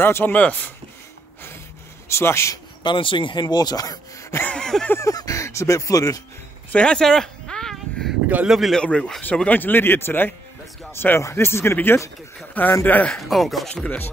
We're out on Murph slash balancing in water. it's a bit flooded. Say hi, Sarah. Hi. We've got a lovely little route. So we're going to Lydiard today. So this is going to be good. And uh, oh gosh, look at this.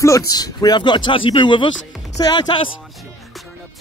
Floods. We have got a Tazzy Boo with us. Say hi, Taz.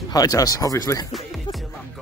Hi, Taz, obviously.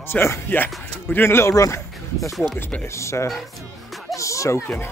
so yeah, we're doing a little run. Let's walk this bit. It's uh, soaking.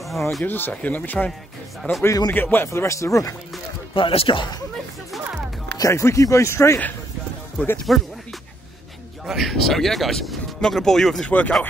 Alright, give us a second. Let me try and. I don't really want to get wet for the rest of the run. Right, let's go. Okay, if we keep going straight, we'll get to where we want to be. Right, so yeah, guys, not going to bore you with this workout.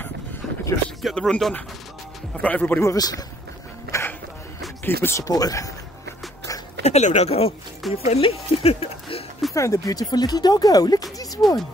Just get the run done. I've got everybody with us. Keep us supported. Hello, doggo. Are you friendly? we found a beautiful little doggo. Look at this one.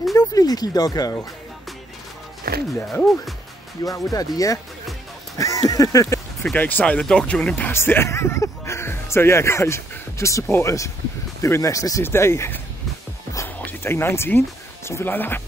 Lovely little doggo. Hello. You out with daddy, yeah? Get excited, the dog running past it. so yeah, guys, just support us doing this. This is day, what is it, day 19? Something like that.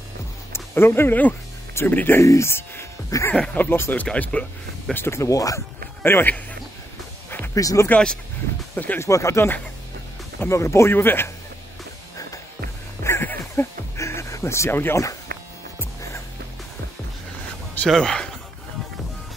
I don't know now. Too many days. I've lost those guys, but they're stuck in the water. Anyway, peace and love, guys. Let's get this workout done. I'm not going to bore you with it. Let's see how we get on. So,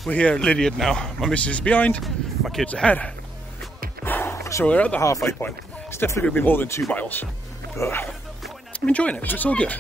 we're here at Lydiard now. My missus is behind, my kids ahead. So we're at the halfway point. It's definitely to be more than two miles, but I'm enjoying it. It's all good.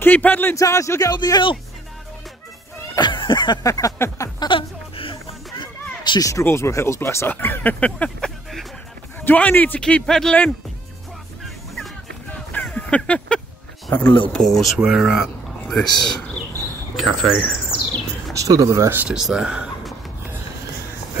Keep pedaling, Taz. You'll get up the hill. she struggles with hills, bless her. Do I need to keep pedaling? Having a little pause. We're at this cafe. Still got the vest, it's there.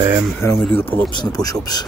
Um, I only do the pull-ups and the push-ups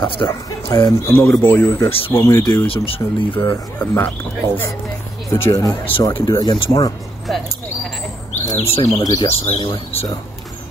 after. Um, I'm not going to bore you with this. What I'm going to do is I'm just going to leave a, a, map of the journey so I can do it again tomorrow. Um, same one I did yesterday anyway, so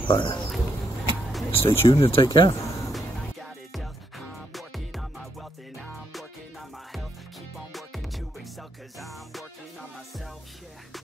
right. stay tuned and take care. myself Cause I'm working on myself, yeah.